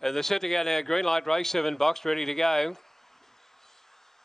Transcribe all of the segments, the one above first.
And they're set to go now. Green light race seven box ready to go.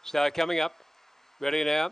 Start coming up. Ready now.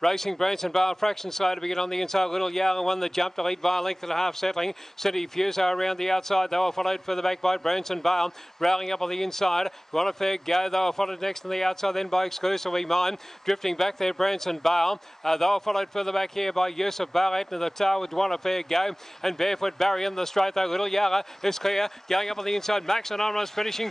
Racing Branson Bale, fraction slow to begin on the inside. Little Yarra won the jump to lead by a length and a half settling. City Fuso around the outside. They were followed further back by Branson Bale. Rallying up on the inside. What a fair go. They were followed next on the outside then by Exclusively Mine. Drifting back there, Branson Bale. Uh, they were followed further back here by Yusuf Bale to the tail with one a fair go. And Barefoot Barry in the straight though. Little Yarra is clear. Going up on the inside. Max and Anonymous finishing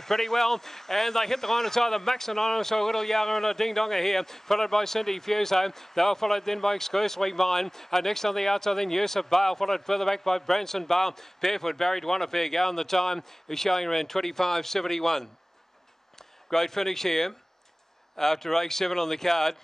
pretty well. And they hit the line. inside either Max and Anonymous or Little Yarra and a ding donger here. Followed by Cindy Fuso. Were followed then by exclusively mine. Uh, next on the outside, then Yusuf Bale, followed further back by Branson Bale. Barefoot Barry one a fair go, and the time is showing around 25.71. Great finish here after race seven on the card.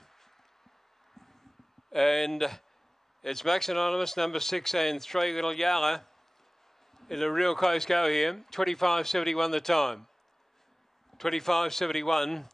And it's Max Anonymous, number six, and three Little Yarra in a real close go here. 25.71 the time. 25.71.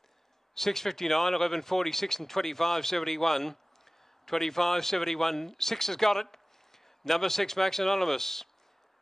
6.59, 11.46 and 25.71. 25 71. Six has got it. Number six, Max Anonymous.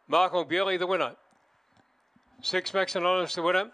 Michael Bewley, the winner. Six, Max Anonymous, the winner.